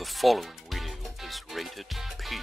The following video is rated P.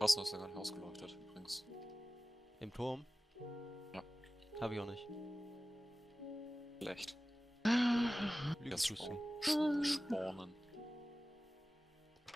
Was ist ja gar nicht ausgeleuchtet übrigens. Im Turm? Ja. Hab ich auch nicht. Schlecht. Du. Spawn- Spawnen.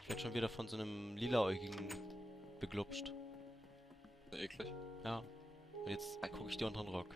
Ich werd schon wieder von so einem lilaäugigen beglupscht. Sehr eklig. Ja. Und jetzt gucke ich dir unter den Rock.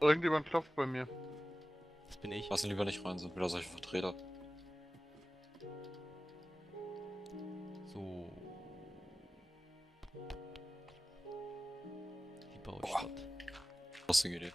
Irgendjemand klopft bei mir. Das bin ich. Lass ihn lieber nicht rein, sind wieder solche Vertreter. So. Wie baue ich das? Lustige Idee.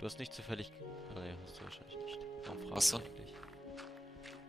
Du hast nicht zufällig. Ah, nee, hast du wahrscheinlich nicht. Warum Was fragst du eigentlich?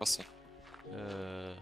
Was denn? Äh.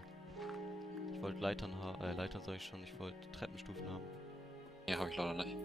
Ich wollte Leitern haben. Äh, Leitern sag ich schon. Ich wollte Treppenstufen haben. Nee, habe ich leider nicht.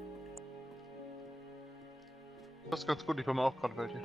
Das ist ganz gut, ich mir auch gerade welche. Wo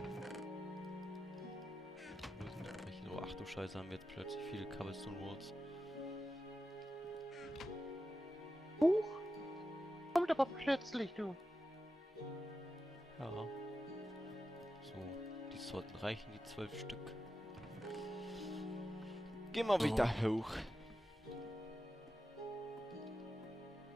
sind denn welche? Oh, ach du Scheiße, haben wir jetzt plötzlich viele Cobblestone Walls. Huch! Kommt aber plötzlich, du. Ja. So, die sollten reichen, die zwölf Stück. Geh mal wieder hoch.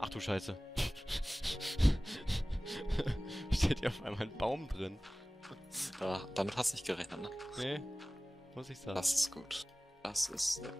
Ach du Scheiße. Steht hier auf einmal ein Baum drin. Ja, damit hast du nicht gerechnet, ne? Nee, muss ich sagen. Das ist gut. Das ist sehr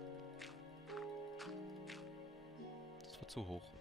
Das war zu hoch.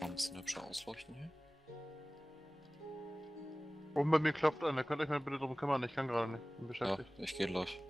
Mal ein bisschen hübscher ausleuchten hier. Oben bei mir klopft einer, könnt ihr euch mal bitte drum kümmern, ich kann gerade nicht, bin Ja, beschäftigt. ich gehe gleich.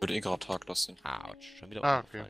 Wird eh gerade Tag lassen. Autsch, schon wieder Ah, okay.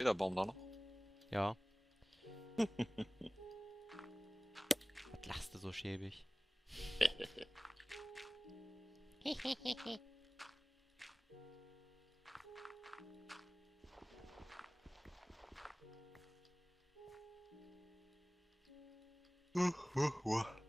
Umgefallen. Jeder Baum da noch? Ja. Was lachst du so schäbig?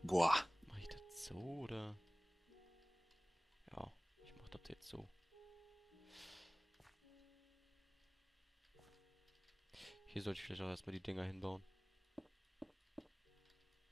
Boah. Mach ich das so oder? Ja, ich mach das jetzt so. Hier sollte ich vielleicht auch erstmal die Dinger hinbauen.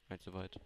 Weit so weit.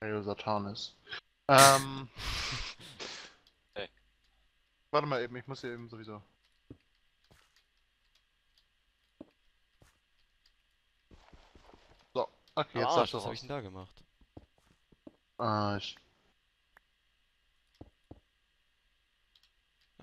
Hey, Satanis. Ähm. Hey. Warte mal eben, ich muss hier eben sowieso. So, okay, jetzt ah, darfst du was habe ich raus. denn da gemacht? Ah, ich.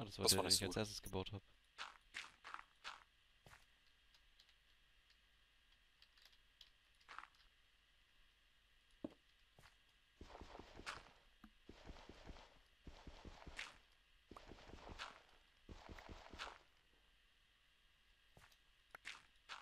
Das war Das der, war den nicht ich als erstes gebaut habe.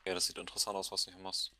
Ja, das sieht interessant aus, was du hier machst.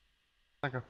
Danke.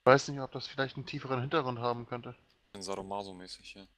Ich weiß nicht, ob das vielleicht einen tieferen Hintergrund haben könnte. In Sadomaso-mäßig hier.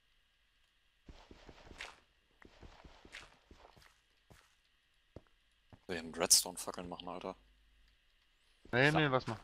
Wir haben Redstone-Fackeln machen, Alter. Nee, So. nee, lass mal.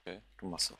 Okay, du machst so.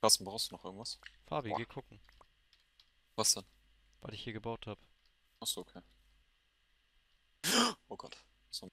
Carsten, brauchst du noch irgendwas? Fabi, Boah. geh gucken, Was denn? was ich hier gebaut habe. Achso, okay. Oh Gott. So.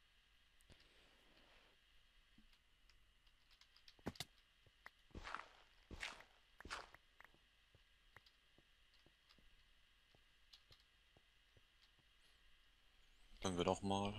Können wir doch mal.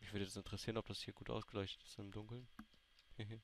Mich würde jetzt interessieren, ob das hier gut ausgeleuchtet ist im Dunkeln.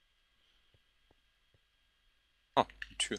Ah, die Tür.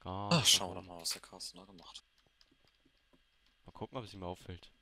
Ganz Ach, schauen wir doch mal, was der Carsten da gemacht hat. Mal gucken, ob es ihm auffällt.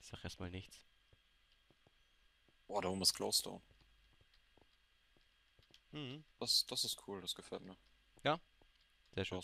Ich sag erstmal nichts. Boah, da oben ist Glowstone. Mhm, Das, das ist cool, das gefällt mir. sehr schön.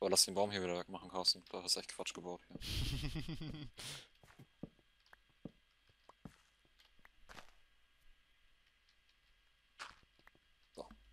Aber lass den Baum hier wieder wegmachen, Carsten. Da hast du echt Quatsch gebaut hier.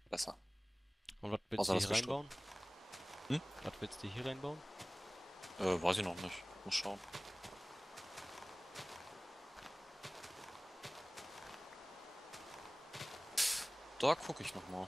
Besser. Und was willst Außer du hier reinbauen? Hm? Was willst du hier reinbauen? Äh, weiß ich noch nicht. Muss schauen. Da gucke ich noch mal.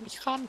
Nicht ran.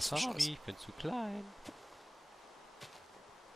Scheiße. ich bin zu klein.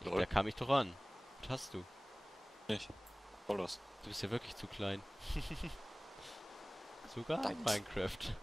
Lol. Da kam ich doch an. Was hast du? Nicht. Voll das. Du bist ja wirklich zu klein. Sogar in Verdammt. Minecraft.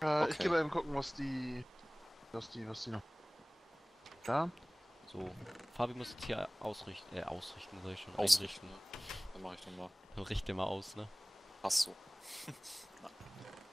Äh, Ich Okay. gehe mal eben gucken, was die. Was die, was die noch. Da? So, Fabi muss jetzt hier ausrichten, äh, ausrichten soll ich schon Ausrichten. Ne? Dann mache ich dann mal. einrichten. Richte mal aus, ne? Hast du.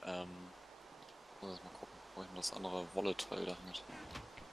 ähm. Muss jetzt mal gucken, wo ich denn das andere Wolle-Teil da hängt.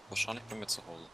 Wahrscheinlich bei mir zu Hause.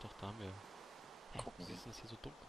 Doch, da haben wir. Hä, Gucken wieso wir. ist das hier so dunkel?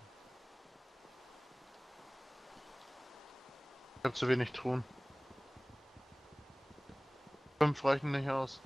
Ich hab zu wenig Truhen. Fünf reichen nicht aus.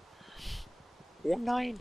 Oh nein!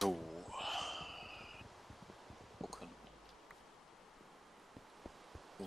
So. Gucken.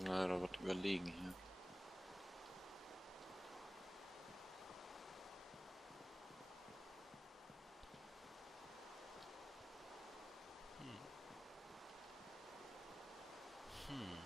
Ja da was überlegen hier. Hm.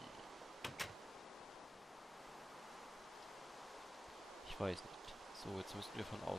Ich weiß nicht. So, jetzt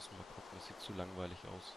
müssten wir von außen mal gucken. Das sieht zu langweilig aus.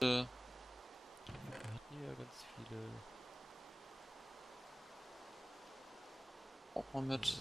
Wir hatten ja ganz viele. Auch mal mit. Äh.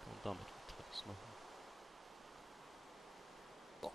Kann man damit was machen? So.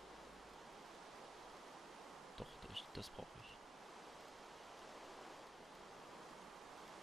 Doch, das, das brauche ich.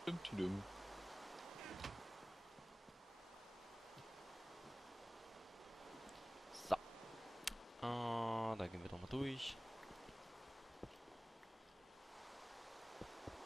Düm, düm, düm. So. Ah, da gehen wir doch mal durch.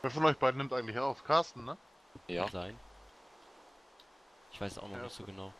Wer von euch beiden nimmt eigentlich auf? Carsten, ne? Ja, Kann sein. Ich weiß auch noch Ja, nicht so genau.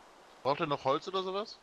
Braucht ihr noch Holz oder sowas?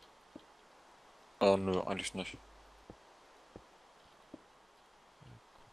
äh, nö, eigentlich nicht.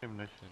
Eben nicht. Dann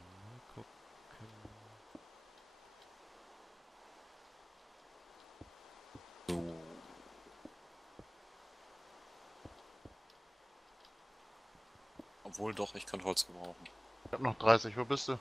Obwohl doch, ich könnte Holz gebrauchen. Ich hab noch 30. Wo bist du?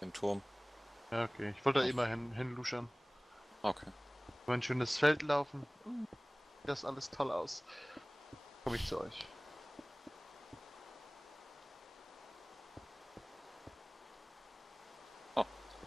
Im Turm. Ja, okay. Ich wollte da eh mal hin, hinluschern. Okay. Über ein schönes Feld laufen. Hm, Das alles toll aus. Komme ich zu euch.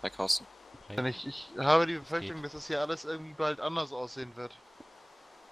Hi Carsten. Hi. Denn ich, ich habe die Befürchtung, dass es hier alles irgendwie bald anders aussehen wird.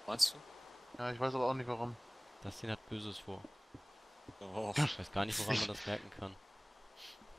Meinst du? Ja, ich weiß aber auch nicht warum. Das hier hat Böses vor. Oh, Ich weiß gar nicht, woran man das merken kann.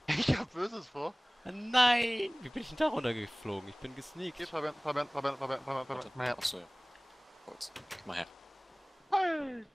Ich hab Böses vor. Nein! Wie bin ich denn da runtergeflogen? Ich bin gesneakt. Hier, Fabian, Fabian, Fabian, Fabian, Fabian. Fabian. Mal her. Achso, ja. Holz. Mal her. Holz!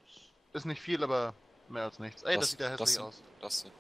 Ist nicht viel, aber mehr als nichts. Ey, das, Das- sieht ja das hässlich hier. aus. Das hier.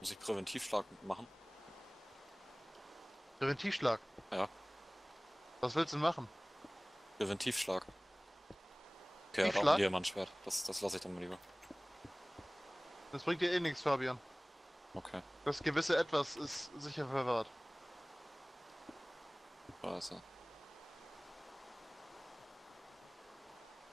Muss ich Präventivschlag machen? Präventivschlag. Ja. Was willst du denn machen? Präventivschlag. Okay, hat auch Tiefschlag? ein Diamantschwert. Das, das lasse ich dann mal lieber. Das bringt dir eh nichts, Fabian. Okay. Das gewisse Etwas ist sicher verwahrt. Scheiße.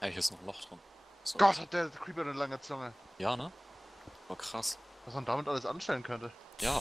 Ey, hier ist noch ein Loch drin. So. Gott, hat der Creeper eine lange Zunge. Ja, ne? Oh, krass. Was man damit alles anstellen könnte. Ja.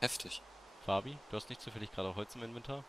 Heftig. Fabi, du hast nicht zufällig gerade Holz im Inventar?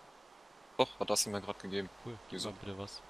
Doch, hat das ihm mir gerade gegeben. Cool, gib mal bitte was.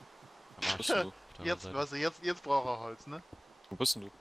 Wo bist du? Jetzt, weißt du, jetzt, jetzt braucht er Holz, ne? Wo bist denn du?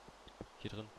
Hier drin.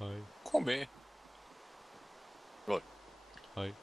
Hi. Komm ey. Hi.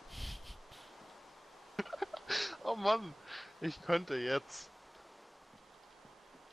Oh Mann, ich könnte jetzt.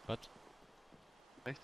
Was?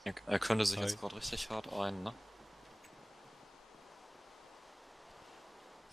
Er, er könnte sich Hi. jetzt gerade richtig hart ein, ne?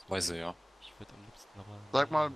Weiß er ja. Ich würde am liebsten aber. Sag mal-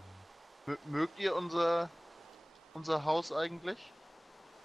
mögt ihr unser unser Haus eigentlich?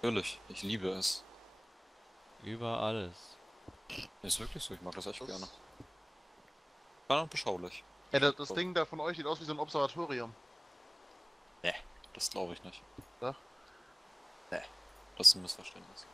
Natürlich, ich liebe es. Über alles. Ist wirklich so, ich mag das echt Das- gerne. Klein und beschaulich. Ja, das, das Ding da von euch sieht aus wie so ein Observatorium. Das glaube ich nicht. Doch. Nee, das ist ein Missverständnis.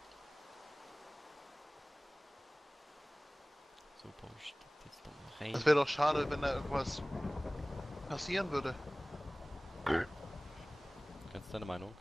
So baue ich das jetzt mal rein. Das wäre doch schade, wenn da irgendwas passieren würde. Ganz deine Meinung?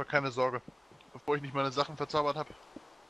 Aber keine Sorge. Bevor ich nicht meine Sachen verzaubert habe,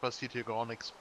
passiert hier gar nichts.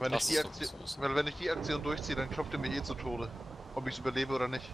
Wenn ich, Aktion, weil wenn ich die Aktion durchziehe, dann klopft ihr mich eh zu Tode. Ob ich es überlebe oder nicht.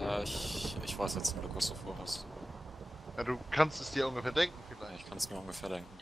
Ja, ich, ich weiß jetzt Glück, was du vorhast. Ja, du kannst es dir ungefähr denken Ja, vielleicht. Ich kann es mir ungefähr denken.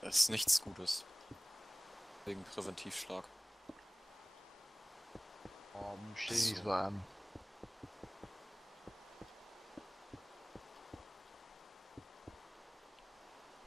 Es ist nichts Gutes. Wegen Präventivschlag. Oh, So. warm.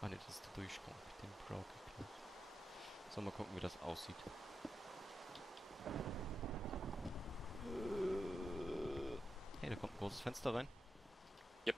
Ah ne, das ist der Durchgang. Den brauche ich noch. So, mal gucken, wie das aussieht. Hey, da kommt ein großes Fenster rein. Yep.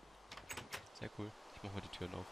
Sehr cool. Ich mach mal die Türen auf.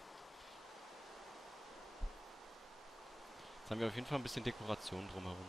Jetzt haben wir auf jeden Fall ein bisschen Dekoration drumherum.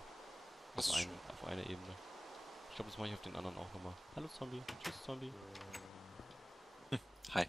Das auf, ist ein, auf einer Ebene. Ich glaube, das mache ich auf den anderen auch nochmal. Hallo Zombie. Tschüss Zombie. Hi.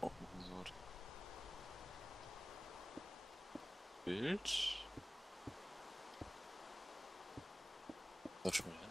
Auch machen sollte. Bild. Soll schon wieder hin.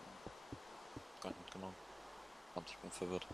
Gar nicht mitgenommen. Verdammt, ich bin verwirrt.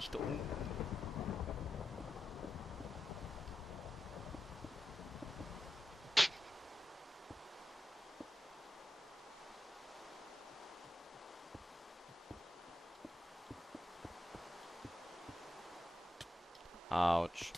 Nicht da unten. Autsch.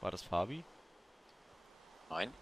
War das Fabi? Nein.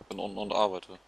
Ich bin unten und arbeite.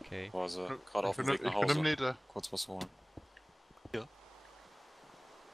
Okay. Also gerade auf dem Weg nach ich bin im Hause. Kurz was holen.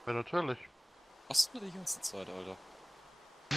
Ja, natürlich. Was denn die ganze Zeit, Alter?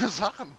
Sachen!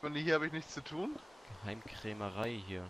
Wenn hier habe ich nichts zu tun. Geheimkrämerei hier.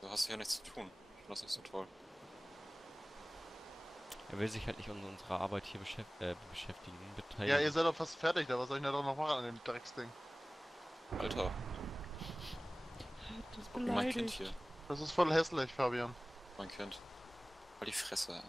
Du hast hier nichts zu tun. Ich finde das nicht so toll. Er will sich halt nicht an unserer Arbeit hier beschäft äh, beschäftigen, beteiligen. Ja, ihr seid doch fast fertig da. Was soll ich denn da noch machen an dem Drecksding? Alter, das guck mir mein Kind hier. Das ist voll hässlich, Fabian. Mein Kind. Halt die Fresse.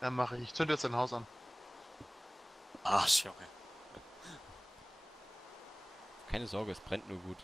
Ja, mache ich. Ich zünd jetzt dein Haus an. Arsch, Junge. Keine Sorge, es brennt nur gut.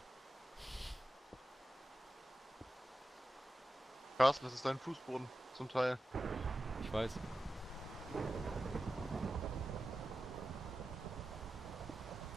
Carsten, das ist dein Fußboden. Zum Teil. Ich weiß.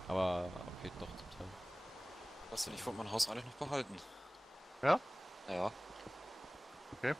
Aber okay, doch zum Teil. Weißt du, ich wollte mein Haus eigentlich noch behalten. Ja? Ja. Okay.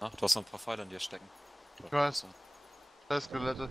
Na, du hast noch ein paar Pfeile in dir stecken. Ich weiß. Da ist Skelette.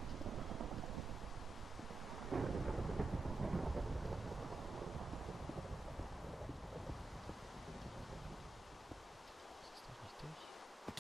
Ist das doch richtig?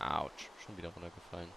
Autsch, schon wieder runtergefallen.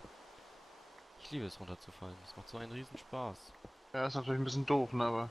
Ich liebe es runterzufallen. Das macht so einen riesen Spaß. Ja, ist natürlich ein bisschen doof, ne, aber.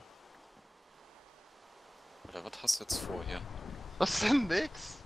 Alter, was hast du jetzt vor hier? Was denn nix?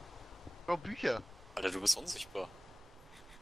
Oh, Bücher. Alter, du bist unsichtbar.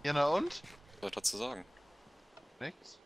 Ja, na und? Was soll ich dazu sagen? Nix.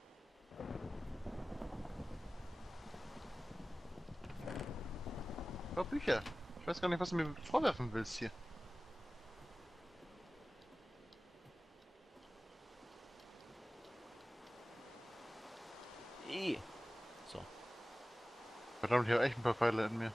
Oh, Bücher. weiß gar nicht, was du mir vorwerfen willst hier. Eh. So. Verdammt, ich habe echt ein paar Pfeile in mir.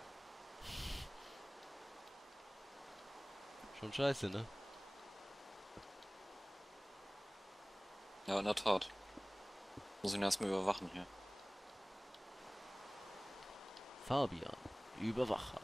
Schon scheiße, ne? Ja, in der Tat. Muss ihn erstmal überwachen hier. Fabian, Überwacher.